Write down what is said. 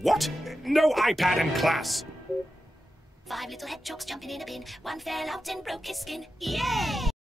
What? No iPad in class! Five little hedgehogs jumping in a bin. One fell out and broke his skin. Yay!